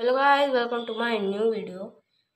Hello guys, welcome to my new video.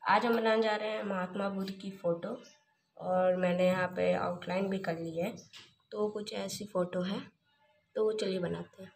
आज हम बनाने जा रहे हैं महात्मा बुद्ध की फ़ोटो, और मैंने यहाँ पे आउटलाइन भी कर ली है। तो कुछ ऐसी फ़ोटो है तो चलिए बनाते हैं।